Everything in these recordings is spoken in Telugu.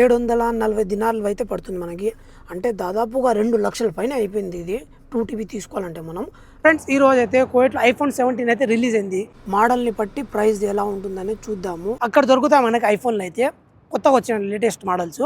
ఏడు వందల నలభై దినాలు అయితే పడుతుంది మనకి. అంటే దాదాపుగా రెండు లక్షల పైన అయిపోయింది ఇది. టూ టీవీ తీసుకోవాలంటే మనం. ఫ్రెండ్స్ ఈ రోజు అయితే కోవిట్లో ఐఫోన్ సెవెంటీన్ అయితే రిలీజ్ అయింది. మోడల్ని బట్టి ప్రైస్ ఎలా ఉంటుందని చూద్దాము. అక్కడ దొరుకుతాయి మనకి ఐఫోన్లు అయితే. కొత్తగా వచ్చిన latest models.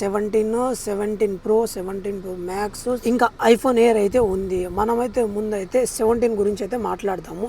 Seventeen seventeen pro seventeen pro max. ఇంకా ఐఫోన్ ఎయిర్ అయితే ఉంది. మనమైతే ముందైతే సెవెంటీన్ గురించి అయితే మాట్లాడతాము.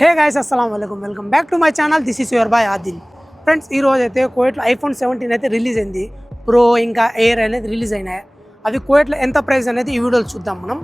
హే గాయస్ అస్సలం welcome welcome back to my channel this is your boy Adil friends ఈ రోజు అయితే కోయట్లో ఐఫోన్ సెవెంటీన్ అయితే రిలీజ్ అయింది. ప్రో ఇంకా ఎయిర్ అనేది రిలీజ్ అయినాయి. అవి కోయట్లో ఎంత ప్రైస్ అనేది ఈ వీడియోలో చూద్దాం మనం.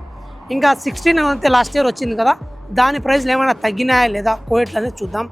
ఇంకా సిక్స్టీన్ అయితే లాస్ట్ ఇయర్ వచ్చింది కదా దాని ప్రైస్లు ఏమైనా తగ్గినాయా లేదా కోవిట్లో అనేది చూద్దాం.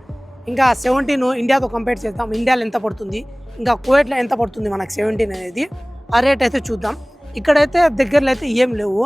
ఇంకా సెవెంటీన్ ఇండియాతో కంపేర్ చేద్దాం. ఇండియాలో ఎంత పడుతుంది? ఇంకా కోయట్లో ఎంత పడుతుంది మనకు సెవెంటీన్ అనేది? ఆ రేట్ అయితే చూద్దాం. ఇక్కడైతే దగ్గరలో అయితే ఏం లేవు.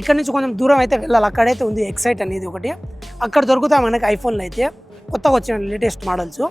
ఇక్కడ నుంచి కొంచెం దూరం అయితే వెళ్ళాలి. అక్కడైతే ఉంది ఎక్సైట్ అనేది ఒకటి. అక్కడ దొరుకుతాయి మనకి ఐఫోన్లు అయితే. కొత్తగా వచ్చిన లేటెస్ట్ మోడల్స్.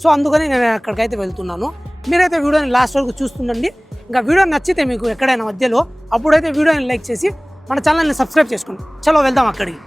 సో అందుకని నేను అక్కడికైతే వెళ్తున్నాను. మీరైతే వీడియోని లాస్ట్ వరకు చూస్తుండండి. ఇంకా వీడియో నచ్చితే మీకు ఎక్కడైనా మధ్యలో అప్పుడైతే వీడియోని లైక్ చేసి మన ఛానల్ని సబ్స్క్రైబ్ చేసుకోండి. చలో వెళ్దాం అక్కడికి.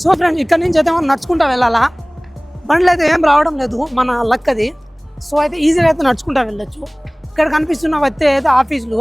సో ఫ్రెండ్స్ ఇక్కడ నుంచి అయితే మనం నడుచుకుంటా వెళ్ళాలా? బండ్లు అయితే ఏం రావడం లేదు. మన లక్ అది సో అయితే ఈజీగా అయితే నడుచుకుంటా వెళ్ళొచ్చు. ఇక్కడ కనిపిస్తున్న అయితే అయితే ఆఫీసులు.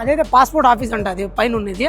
అదైతే పాస్పోర్ట్ ఆఫీస్ అంట అది పైన ఉన్నది.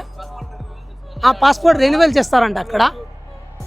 ఆ పాస్పోర్ట్ రెన్యువల్ చేస్తారంట అక్కడ.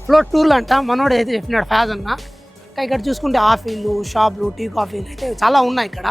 ఫ్లోర్ టూర్లు అంట మనోడు అయితే చెప్పినాడు ఫ్యాజ్ అన్న. ఇంకా ఇక్కడ చూసుకుంటే ఆఫీలు షాపులు టీ కాఫీలు అయితే చాలా ఉన్నాయి ఇక్కడ.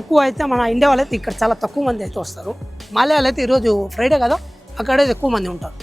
ఎక్కువ అయితే మన ఇండియా వాళ్ళు అయితే ఇక్కడ చాలా తక్కువ మంది అయితే వస్తారు. మలయాళీ అయితే ఈరోజు ఫ్రైడే కదా అక్కడైతే ఎక్కువ మంది ఉంటారు.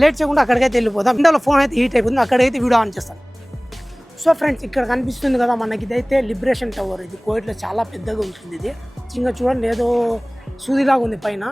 లేట్ చేయకుండా అక్కడికైతే వెళ్ళిపోతాం ఇండియాలో ఫోన్ అయితే హీట్ అయిపోతుంది అక్కడైతే వీడియో ఆన్ చేస్తాను. సో ఫ్రెండ్స్ ఇక్కడ కనిపిస్తుంది కదా మనకి ఇదైతే లిబరేషన్ టవర్ ఇది. కోవిడ్లో చాలా పెద్దగా ఉంటుంది ఇది. ఇంకా చూడండి ఏదో సూదిలాగా ఉంది పైన.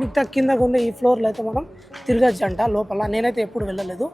మిగతా కింద ఉండే ఈ ఫ్లోర్లో అయితే మనం తిరగచ్చు అంట లోపల. నేనైతే ఎప్పుడు వెళ్ళలేదు.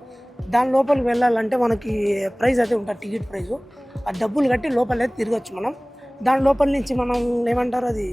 దాని లోపలికి వెళ్ళాలంటే మనకి ప్రైస్ అయితే ఉంటుంది టికెట్ ప్రైస్ ఆ డబ్బులు కట్టి లోపల అయితే తిరగచ్చు మనం. దాని లోపల నుంచి మనం ఏమంటారు అది?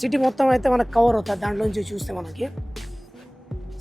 సిటీ మొత్తం అయితే మనకు కవర్ అవుతుంది దాంట్లోంచి చూస్తే మనకి.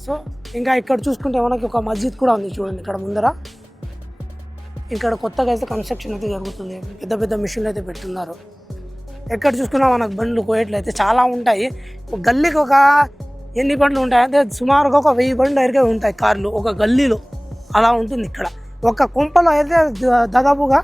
సో ఇంకా ఇక్కడ చూసుకుంటే మనకి ఒక మస్జిద్ కూడా ఉంది చూడండి ఇక్కడ ముందర. ఇక్కడ కొత్తగా అయితే కన్స్ట్రక్షన్ అయితే జరుగుతుంది. పెద్ద పెద్ద మిషన్లు అయితే పెట్టున్నారు. ఎక్కడ చూసుకున్నా మనకు బండ్లు కోయట్లు అయితే చాలా ఉంటాయి. గల్లీకి ఒక ఎన్ని బండ్లు ఉంటాయి అంటే సుమారుగా ఒక వెయ్యి బండ్లు అయితే ఉంటాయి కార్లు. ఒక గల్లీలో అలా ఉంటుంది ఇక్కడ. ఒక కుంపలో అయితే దాదాపుగా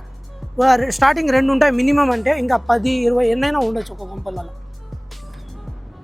స్టార్టింగ్ రెండు ఉంటాయి మినిమం అంటే ఇంకా పది ఇరవై ఎన్నైనా ఉండొచ్చు ఒక కుంపలలో.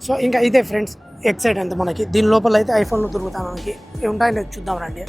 సో ఇంకా ఇదే ఫ్రెండ్స్ ఎక్సైట్ అంత మనకి. దీని లోపల అయితే ఐఫోన్లు దొరుకుతాయి మనకి. ఉంటాయని చూద్దాం రండి.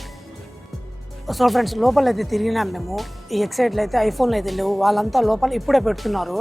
సో ఫ్రెండ్స్ లోపల అయితే తిరిగినాం మేము. ఈ ఎక్సైట్లు అయితే ఐఫోన్లు అయితే లేవు. వాళ్ళంతా లోపల ఇప్పుడే పెడుతున్నారు.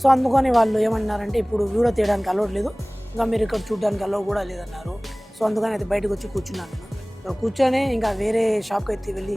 సో అందుకని వాళ్ళు ఏమన్నారంటే ఇప్పుడు వీడియో తీయడానికి అలౌడ్ లేదు. ఇంకా మీరు ఇక్కడ చూడడానికి అలౌడ్ కూడా లేదన్నారు. సో అందుకని అయితే బయటకు వచ్చి కూర్చున్నాను. నేను కూర్చొని ఇంకా వేరే షాప్కి అయితే వెళ్ళి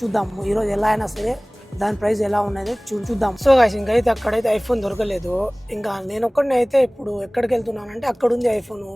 చూద్దాము ఈరోజు ఎలా అయినా సరే దాని ప్రైస్ ఎలా ఉన్నది చూ చూద్దాం. సో గాయస్ ఇంకైతే అయితే అక్కడైతే ఐఫోన్ దొరకలేదు. ఇంకా నేను ఒక్కడిని అయితే ఇప్పుడు ఎక్కడికి వెళ్తున్నానంటే అక్కడ ఉంది ఐఫోను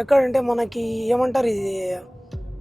ఎక్కడంటే మనకి ఏమంటారు ఇది?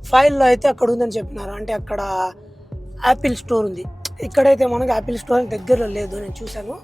ఫైల్లో అయితే అక్కడ ఉందని చెప్పినారు. అంటే అక్కడ యాపిల్ స్టోర్ ఉంది. ఇక్కడైతే మనకి యాపిల్ స్టోర్ దగ్గరలో లేదు నేను చూశాను.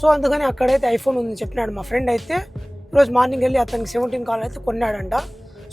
సో అందుకని అక్కడైతే ఐఫోన్ ఉందని చెప్పినాడు మా ఫ్రెండ్ అయితే. ఈరోజు మార్నింగ్ వెళ్ళి అతనికి సెవెంటీన్ కాల్ అయితే కొన్నాడంట.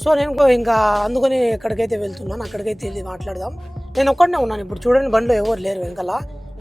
సో నేను ఇంకా అందుకని ఎక్కడికైతే వెళ్తున్నాను. అక్కడికైతే వెళ్ళి మాట్లాడదాం. నేను ఒక్కడనే ఉన్నాను. ఇప్పుడు చూడండి బండిలో ఎవరు లేరు వెనకాల.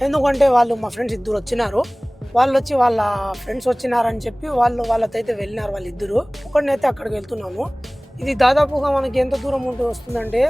ఎందుకంటే వాళ్ళు మా ఫ్రెండ్స్ ఇద్దరు వచ్చినారు. వాళ్ళు వచ్చి వాళ్ళ ఫ్రెండ్స్ వచ్చినారని చెప్పి వాళ్ళు వాళ్ళతో అయితే వెళ్ళినారు వాళ్ళిద్దరు. ఒక్కడినైతే అక్కడికి వెళ్తున్నాను ఇది దాదాపుగా మనకి ఎంత దూరం ఉంటూ వస్తుందంటే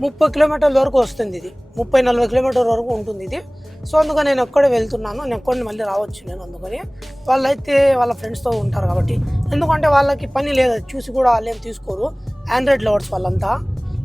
ముప్పై కిలోమీటర్ల వరకు వస్తుంది ఇది. ముప్పై నలభై కిలోమీటర్ల వరకు ఉంటుంది ఇది. సో అందుకని నేను ఒక్కడే వెళ్తున్నాను. నేను ఒక్కడిని మళ్ళీ రావచ్చు నేను అందుకని. వాళ్ళైతే వాళ్ళ ఫ్రెండ్స్తో ఉంటారు కాబట్టి. ఎందుకంటే వాళ్ళకి పని లేదు. చూసి కూడా వాళ్ళు ఏం తీసుకోరు. ఆండ్రాయిడ్ లవర్స్ వాళ్ళంతా.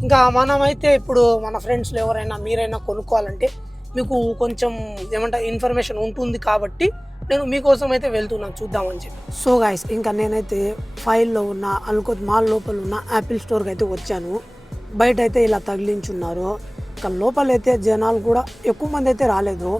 ఇంకా మనమైతే ఇప్పుడు మన ఫ్రెండ్స్లో ఎవరైనా మీరైనా కొనుక్కోవాలంటే మీకు కొంచెం ఏమంటారు ఇన్ఫర్మేషన్ ఉంటుంది కాబట్టి నేను మీకోసం అయితే వెళ్తున్నాను. చూద్దామని చెప్పి. సో గాయస్ ఇంకా నేనైతే ఫైల్లో ఉన్న అనుకో మాల్ లోపల ఉన్న యాపిల్ స్టోర్కి అయితే వచ్చాను. బయట అయితే ఇలా తగిలించున్నారు. ఇంకా లోపలైతే జనాలు కూడా ఎక్కువ మంది అయితే రాలేదు.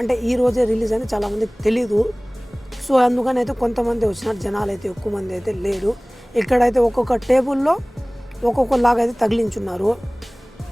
అంటే ఈ రోజే రిలీజ్ అని చాలామందికి తెలీదు. సో అందుకని అయితే కొంతమంది వచ్చినారు. జనాలు అయితే ఎక్కువ మంది అయితే లేరు. ఇక్కడైతే ఒక్కొక్క టేబుల్లో ఒక్కొక్కలాగా అయితే తగిలించున్నారు.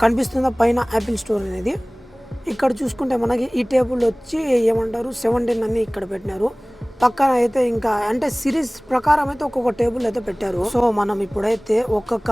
కనిపిస్తుందా పైన యాపిల్ స్టోర్ అనేది. ఇక్కడ చూసుకుంటే మనకి ఈ టేబుల్ వచ్చి ఏమంటారు? సెవెంటీన్ అని ఇక్కడ పెట్టినారు. పక్కన అయితే ఇంకా అంటే సిరీస్ ప్రకారం అయితే ఒక్కొక్క టేబుల్ అయితే పెట్టారు. సో మనం ఇప్పుడైతే ఒక్కొక్క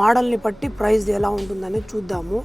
మోడల్ని బట్టి ప్రైస్ ఎలా ఉంటుందని చూద్దాము.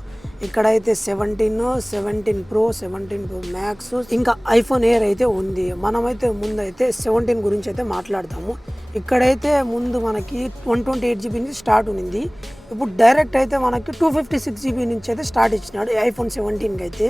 ఇక్కడైతే seventeen seventeen pro seventeen pro max ఇంకా ఐఫోన్ ఎయిర్ అయితే ఉంది. మనమైతే ముందైతే సెవెంటీన్ గురించి అయితే మాట్లాడతాము. ఇక్కడైతే ముందు మనకి వన్ ట్వంటీ ఎయిట్ జీబీ నుంచి స్టార్ట్ ఉంది ఇప్పుడు డైరెక్ట్ అయితే మనకి టూ ఫిఫ్టీ సిక్స్ జీబీ నుంచి అయితే స్టార్ట్ ఇచ్చినాడు ఐఫోన్ సెవెంటీన్కి అయితే.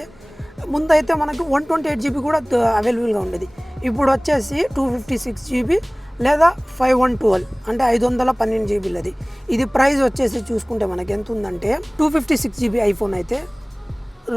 ముందు అయితే మనకి వన్ ట్వంటీ ఎయిట్ జీబీ కూడా అవైలబుల్గా ఉండేది. ఇప్పుడు వచ్చేసి టూ ఫిఫ్టీ సిక్స్ జీబీ లేదా ఫైవ్ వన్ ట్వెల్వ్ అంటే ఐదు వందల పన్నెండు జీబీలది ఇది ప్రైస్ వచ్చేసి చూసుకుంటే మనకి ఎంత ఉందంటే two fifty six GB iPhone అయితే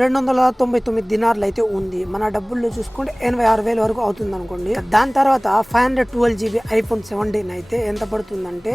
రెండు వందల తొంభై తొమ్మిది దినార్లు అయితే ఉంది. మన డబ్బుల్లో చూసుకుంటే ఎనభై ఆరు వేల వరకు అవుతుంది అనుకోండి దాని తర్వాత five hundred twelve GB iPhone seventeen అయితే ఎంత పడుతుందంటే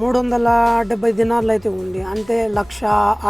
మూడు వందల డెబ్బై దినార్లు అయితే ఉంది. అంటే లక్ష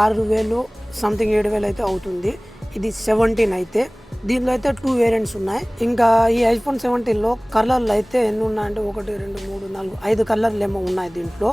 ఆరు వేలు సంథింగ్ ఏడు వేలు అయితే అవుతుంది. ఇది సెవెంటీన్ అయితే దీనిలో అయితే టూ వేరియంట్స్ ఉన్నాయి. ఇంకా ఈ ఐఫోన్ సెవెంటీన్లో కలర్లు అయితే ఎన్ని ఉన్నాయంటే ఒకటి రెండు మూడు నాలుగు ఐదు కలర్లు ఏమో ఉన్నాయి దీంట్లో.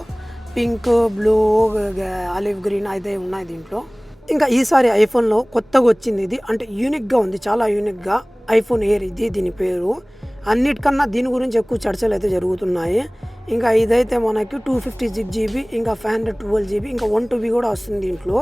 పింక్ బ్లూ ఆలివ్ గ్రీన్ అయితే ఉన్నాయి దీంట్లో. ఇంకా ఈసారి ఐఫోన్లో కొత్తగా వచ్చింది ఇది. అంటే యూనిక్గా ఉంది చాలా యూనిక్గా ఐఫోన్ ఎయిర్ ఇది దీని పేరు. అన్నిటికన్నా దీని గురించి ఎక్కువ చర్చలు అయితే జరుగుతున్నాయి. ఇంకా ఇదైతే మనకి టూ ఫిఫ్టీ సిక్స్ జీబీ ఇంకా ఫైవ్ హండ్రెడ్ ట్వెల్వ్ జీబీ ఇంకా వన్ టూ బీ కూడా వస్తుంది దీంట్లో.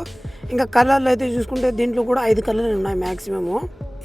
ఇంకా కలర్లు అయితే చూసుకుంటే దీంట్లో కూడా ఐదు కలర్లు ఉన్నాయి మ్యాక్సిమము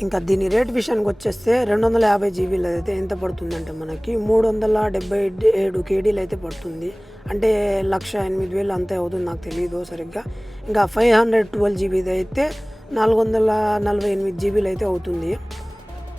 ఇంకా దీని రేట్ విషయానికి వచ్చేస్తే రెండు వందల యాభై జీబీలు అయితే ఎంత పడుతుందంటే మనకి మూడు వందల డెబ్బై ఏడు కేడీలు అయితే పడుతుంది. అంటే లక్ష ఎనిమిది వేలు అంతే అవుతుంది నాకు తెలియదు సరిగ్గా. ఇంకా ఫైవ్ హండ్రెడ్ ట్వెల్వ్ జీబీది అయితే నాలుగు వందల నలభై ఎనిమిది జీబీలు అయితే అవుతుంది.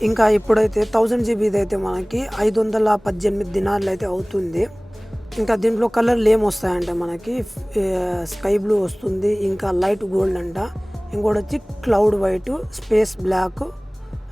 ఇంకా ఇప్పుడైతే థౌజండ్ జీబీది అయితే మనకి ఐదు వందల పద్దెనిమిది దినాలు అయితే అవుతుంది. ఇంకా దీంట్లో కలర్లు ఏం వస్తాయంటే మనకి స్కై బ్లూ వస్తుంది ఇంకా లైట్ గోల్డ్ అంట. ఇంకోటి వచ్చి క్లౌడ్ వైట్ స్పేస్ బ్లాక్.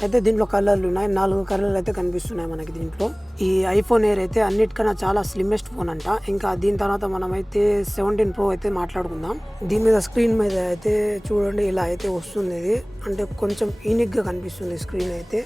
అయితే దీంట్లో కలర్లు ఉన్నాయి. నాలుగు కలర్లు అయితే కనిపిస్తున్నాయి మనకి దీంట్లో. ఈ ఐఫోన్ ఎయిర్ అయితే అన్నిటికన్నా చాలా స్లిమ్మెస్ట్ ఫోన్ అంట. ఇంకా దీని తర్వాత మనం అయితే సెవెంటీన్ ప్రో అయితే మాట్లాడుకుందాం. దీని మీద స్క్రీన్ మీద అయితే చూడండి ఇలా అయితే వస్తుంది ఇది. అంటే కొంచెం యూనిక్గా కనిపిస్తుంది స్క్రీన్ అయితే.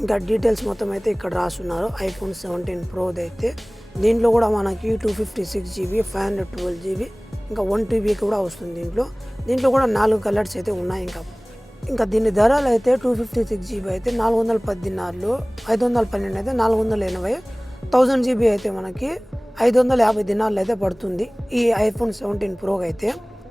ఇంకా డీటెయిల్స్ మొత్తం అయితే ఇక్కడ రాస్తున్నారు ఐఫోన్ సెవెంటీన్ ప్రోది అయితే. దీంట్లో కూడా మనకి two fifty six GB five hundred twelve GB ఇంకా వన్ టీబీ కూడా వస్తుంది దీంట్లో. దీంట్లో కూడా నాలుగు కలర్స్ అయితే ఉన్నాయి ఇంకా. ఇంకా దీని ధరలు అయితే టూ ఫిఫ్టీ సిక్స్ జీబీ అయితే నాలుగు వందల పద్దెనారులు ఐదు వందల పన్నెండు అయితే నాలుగు వందల ఎనభై థౌజండ్ జీబీ అయితే మనకి ఐదు వందల యాభై దినాలు అయితే పడుతుంది ఈ ఐఫోన్ సెవెంటీన్ ప్రోకి అయితే.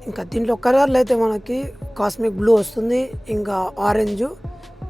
ఇంకా దీంట్లో కలర్లు అయితే మనకి కాస్మిక్ బ్లూ వస్తుంది ఇంకా ఆరెంజ్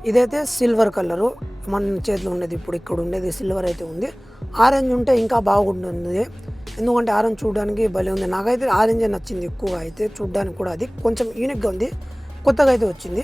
ఇదైతే సిల్వర్ కలరు మన చేతిలో ఉండేది ఇప్పుడు ఇక్కడ ఉండేది సిల్వర్ అయితే ఉంది. ఆరెంజ్ ఉంటే ఇంకా బాగుంటుంది. ఎందుకంటే ఆరెంజ్ చూడడానికి భలే ఉంది. నాకైతే ఆరెంజ్ నచ్చింది ఎక్కువగా అయితే చూడడానికి కూడా అది కొంచెం యూనిక్గా ఉంది. కొత్తగా అయితే వచ్చింది.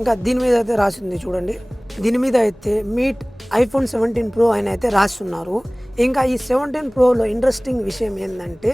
ఇంకా దీని మీద అయితే రాసింది చూడండి. దీని మీద అయితే మీట్ ఐఫోన్ సెవెంటీన్ ప్రో ఆయన అయితే రాస్తున్నారు. ఇంకా ఈ సెవెంటీన్ ప్రోలో ఇంట్రెస్టింగ్ విషయం ఏంటంటే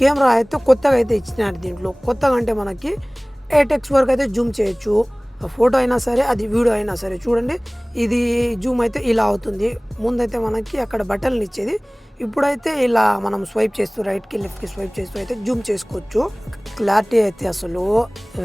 కెమెరా అయితే కొత్తగా అయితే ఇచ్చినారు దీంట్లో. కొత్తగా అంటే మనకి ఎయిట్ ఎక్స్ వరకు అయితే జూమ్ చేయొచ్చు. ఫోటో అయినా సరే అది వీడియో అయినా సరే చూడండి. ఇది జూమ్ అయితే ఇలా అవుతుంది. ముందైతే మనకి అక్కడ బటన్లు ఇచ్చేది. ఇప్పుడైతే ఇలా మనం స్వైప్ చేస్తూ రైట్కి లెఫ్ట్కి స్వైప్ చేస్తూ అయితే జూమ్ చేసుకోవచ్చు. క్లారిటీ అయితే అసలు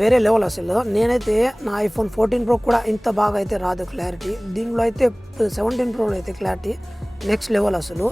వేరే లెవెల్ అసలు. నేనైతే నా ఐఫోన్ ఫోర్టీన్ ప్రో కూడా ఇంత బాగా అయితే రాదు క్లారిటీ. దీనిలో అయితే సెవెంటీన్ ప్రోలో అయితే క్లారిటీ నెక్స్ట్ లెవెల్ అసలు.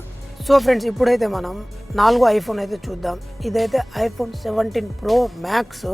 సో ఫ్రెండ్స్ ఇప్పుడైతే మనం నాలుగో ఐఫోన్ అయితే చూద్దాం. ఇదైతే ఐఫోన్ సెవెంటీన్ ప్రో మ్యాక్స్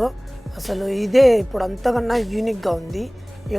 అసలు ఇదే ఇప్పుడు అంతకన్నా యూనిక్గా ఉంది.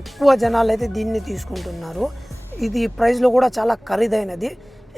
ఎక్కువ జనాలు అయితే దీన్ని తీసుకుంటున్నారు. ఇది ప్రైస్లో కూడా చాలా ఖరీదైనది.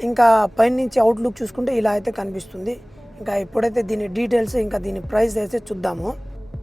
ఇంకా పైనుంచి అవుట్లుక్ చూసుకుంటే ఇలా అయితే కనిపిస్తుంది. ఇంకా ఇప్పుడైతే దీని డీటెయిల్స్ ఇంకా దీని ప్రైస్ అయితే చూద్దాము.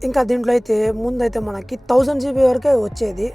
ఇంకా దీంట్లో అయితే ముందైతే మనకి థౌజండ్ జీబీ వరకే వచ్చేది.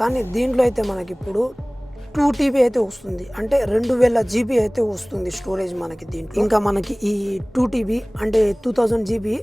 కానీ దీంట్లో అయితే మనకి ఇప్పుడు టూ టీబీ అయితే వస్తుంది. అంటే రెండు వేల జీబీ అయితే వస్తుంది స్టోరేజ్ మనకి దీంట్లో. ఇంకా మనకి ఈ టూ టీబీ అంటే టూ థౌజండ్ జీబీ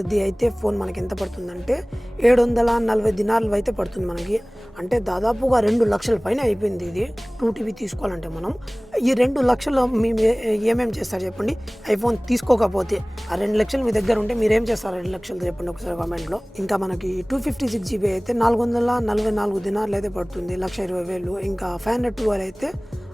ది అయితే ఫోన్ మనకి ఎంత పడుతుందంటే ఏడు వందల నలభై దినాలు అయితే పడుతుంది మనకి. అంటే దాదాపుగా రెండు లక్షల పైన అయిపోయింది ఇది. టూ టీవీ తీసుకోవాలంటే మనం. ఈ రెండు లక్షలు మేము ఏమేమి చేస్తారు చెప్పండి? ఐఫోన్ తీసుకోకపోతే ఆ రెండు లక్షలు మీ దగ్గర ఉంటే మీరేం చేస్తారు? రెండు లక్షలు చెప్పండి ఒకసారి కామెంట్లో. ఇంకా మనకి టూ ఫిఫ్టీ సిక్స్ జీబీ అయితే నాలుగు వందల నలభై నాలుగు దినాలు అయితే పడుతుంది. లక్ష ఇరవై వేలు. ఇంకా ఫైవ్ హండ్రెడ్ ట్వెల్వ్ అయితే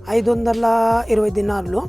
ఐదు వందల ఇరవై దినాల్లో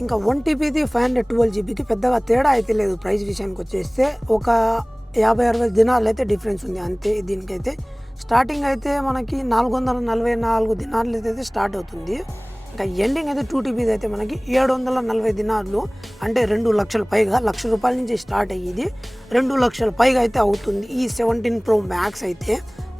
ఇంకా వన్ టీబీది ఫైవ్ హండ్రెడ్ ట్వెల్వ్ జీబీకి పెద్దగా తేడా అయితే లేదు ప్రైస్ విషయానికి వచ్చేస్తే. ఒక యాభై అరవై దినాలు అయితే డిఫరెన్స్ ఉంది. అంతే దీనికైతే. స్టార్టింగ్ అయితే మనకి నాలుగు వందల నలభై నాలుగు దినాలు అయితే స్టార్ట్ అవుతుంది. ఇంకా ఎండింగ్ అయితే టూ టీబీది అయితే మనకి ఏడు వందల నలభై దినాలు అంటే రెండు లక్షల పైగా లక్ష రూపాయల నుంచి స్టార్ట్ అయ్యేది. రెండు లక్షల పైగా అయితే అవుతుంది. ఈ సెవెంటీన్ ప్రో మ్యాక్స్ అయితే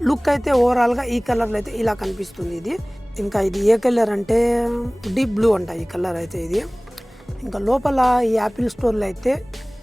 లుక్ అయితే ఓవరాల్గా ఈ కలర్లో అయితే ఇలా కనిపిస్తుంది ఇది. ఇంకా ఇది ఏ కలర్ అంటే డీప్ బ్లూ అంట ఈ కలర్ అయితే ఇది. ఇంకా లోపల ఈ యాపిల్ స్టోర్లో అయితే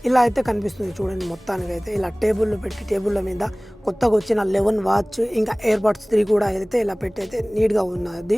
ఇలా అయితే కనిపిస్తుంది చూడండి మొత్తానికి అయితే ఇలా టేబుల్ పెట్టి టేబుల్ల మీద కొత్తగా వచ్చిన లెవెన్ వాచ్ ఇంకా ఇయర్ బడ్స్ త్రీ కూడా అయితే ఇలా పెట్టి అయితే నీట్గా ఉన్నది.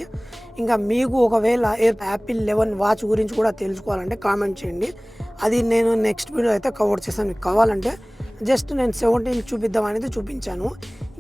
ఇంకా మీకు ఒకవేళ ఎయిర్ యాపిల్ లెవెన్ వాచ్ గురించి కూడా తెలుసుకోవాలంటే కామెంట్ చేయండి. అది నేను నెక్స్ట్ వీడియో అయితే కవర్ చేస్తాను. మీకు కావాలంటే జస్ట్ నేను సెవెంటీన్ చూపిద్దాం అనేది చూపించాను.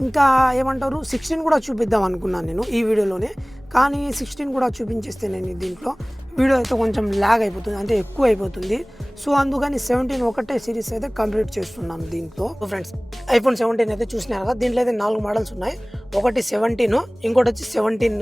ఇంకా ఏమంటారు సిక్స్టీన్ కూడా చూపిద్దాం అనుకున్నాను నేను ఈ వీడియోలోనే. కానీ సిక్స్టీన్ కూడా చూపించేస్తే నేను దీంట్లో వీడియో అయితే కొంచెం ల్యాగ్ అయిపోతుంది అంటే ఎక్కువ అయిపోతుంది. సో అందుకని సెవెంటీన్ ఒకటే సిరీస్ అయితే కంప్లీట్ చేస్తున్నాను దీంతో ఫ్రెండ్స్ ఐఫోన్ సెవెంటీన్ అయితే చూసినారు కదా దీంట్లో అయితే నాలుగు మోడల్స్ ఉన్నాయి. ఒకటి సెవెంటీన్ ఇంకోటి వచ్చి సెవెంటీన్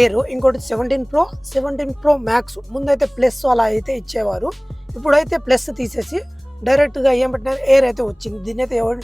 ఎయిర్ ఇంకోటి seventeen pro seventeen pro max ముందైతే ప్లస్ అలా అయితే ఇచ్చేవారు. ఇప్పుడైతే ప్లస్ తీసేసి డైరెక్ట్గా ఏం పెట్టినారు? ఎయిర్ అయితే వచ్చింది. దీన్ని అయితే ఎవరు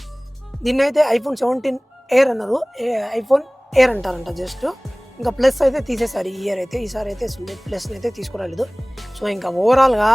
దీన్ని అయితే ఐఫోన్ సెవెంటీన్ ఎయిర్ అన్నారు ఐఫోన్ ఎయిర్ అంటారంట జస్ట్. ఇంకా ప్లస్ అయితే తీసేసారు ఈ ఇయర్ అయితే ఈసారి అయితే ప్లస్ని అయితే తీసుకురాలేదు. సో ఇంకా ఓవరాల్గా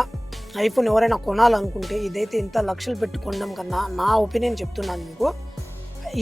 ఐఫోన్ ఎవరైనా కొనాలనుకుంటే ఇదైతే ఇంత లక్షలు పెట్టి కొనడం కన్నా నా ఒపీనియన్ చెప్తున్నాను మీకు.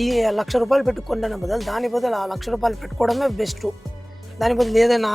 ఈ లక్ష రూపాయలు పెట్టి కొనడం బదులు దాని బదులు ఆ లక్ష రూపాయలు పెట్టుకోవడమే బెస్ట్ దాని బదులు ఏదైనా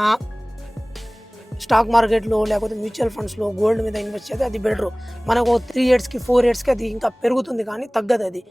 స్టాక్ మార్కెట్లో లేకపోతే మ్యూచువల్ ఫండ్స్లో గోల్డ్ మీద ఇన్వెస్ట్ చేస్తే అది బెటర్ మనకు త్రీ ఇయర్స్కి ఫోర్ ఇయర్స్కి అది ఇంకా పెరుగుతుంది కానీ తగ్గదు అది.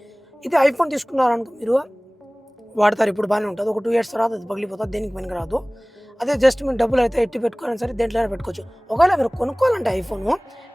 ఇది ఐఫోన్ తీసుకున్నారనుకో మీరు వాడతారు. ఇప్పుడు బాగానే ఉంటుంది. ఒక టూ ఇయర్స్ తర్వాత అది పగిలిపోతుంది. దేనికి పనికి రాదు. అదే జస్ట్ మీరు డబ్బులు అయితే ఎట్టి పెట్టుకోవాలని సరే దేంట్లో పెట్టుకోవచ్చు. ఒకవేళ మీరు కొనుక్కోవాలంటే ఐఫోన్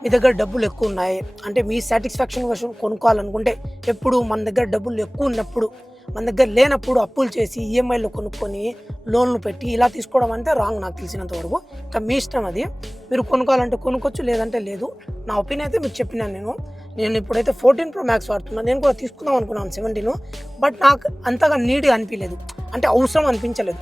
మీ దగ్గర డబ్బులు ఎక్కువ ఉన్నాయి. అంటే మీ సాటిస్ఫాక్షన్ కోసం కొనుక్కోవాలనుకుంటే ఎప్పుడు మన దగ్గర డబ్బులు ఎక్కువ ఉన్నప్పుడు మన దగ్గర లేనప్పుడు అప్పులు చేసి ఈఎంఐలో కొనుక్కొని లోన్లు పెట్టి ఇలా తీసుకోవడం అంటే రాంగ్ నాకు తెలిసినంత వరకు. ఇంకా మీ ఇష్టం అది. మీరు కొనుక్కోవాలంటే కొనుక్కోవచ్చు లేదంటే లేదు. నా ఒపీనియన్ అయితే మీకు చెప్పినాను నేను. నేను ఇప్పుడైతే ఫోర్టీన్ ప్రో మ్యాక్స్ వాడుతున్నాను నేను కూడా తీసుకుందాం అనుకున్నాను సెవెంటీన్ బట్ నాకు అంతగా నీట్గా అనిపించలేదు అంటే అవసరం అనిపించలేదు.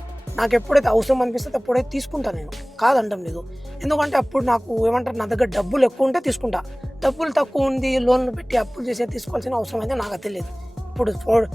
నాకు ఎప్పుడైతే అవసరం అనిపిస్తే అప్పుడైతే తీసుకుంటాను నేను. కాదంటం లేదు. ఎందుకంటే అప్పుడు నాకు ఏమంటారు నా దగ్గర డబ్బులు ఎక్కువ ఉంటే తీసుకుంటా. డబ్బులు తక్కువ ఉంది లోన్లు పెట్టి అప్పులు చేసే తీసుకోవాల్సిన అవసరం అయితే నాకు తెలియదు. ఇప్పుడు ఫోర్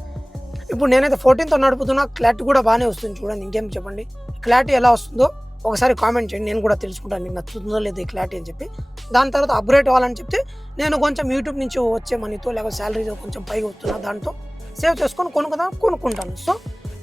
ఇప్పుడు నేనైతే ఫోర్టీన్తో నడుపుతున్నా క్లారిటీ కూడా బాగానే వస్తుంది చూడండి ఇంకేం చెప్పండి. క్లారిటీ ఎలా వస్తుందో ఒకసారి కామెంట్ చేయండి నేను కూడా తెలుసుకుంటాను మీకు నచ్చుతుందో లేదో ఈ క్లారిటీ అని చెప్పి. దాని తర్వాత అప్గ్రేడ్ అవ్వాలని చెప్తే నేను కొంచెం యూట్యూబ్ నుంచి వచ్చే మనీతో లేకపోతే శాలరీతో కొంచెం పైకి వస్తున్నా దాంతో. సేవ్ చేసుకొని కొనుక్కుందాం కొనుక్కుంటాను. సో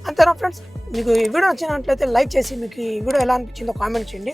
అంతేనా ఫ్రెండ్స్ మీకు ఈ వీడియో నచ్చినట్లయితే లైక్ చేసి మీకు ఈ వీడియో ఎలా అనిపించిందో కామెంట్ చేయండి.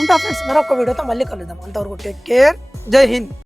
ఉంటా ఫ్రెండ్స్ మరొక వీడియోతో మళ్ళీ కలుద్దాం. అంతవరకు టేక్ కేర్ జై హింద్.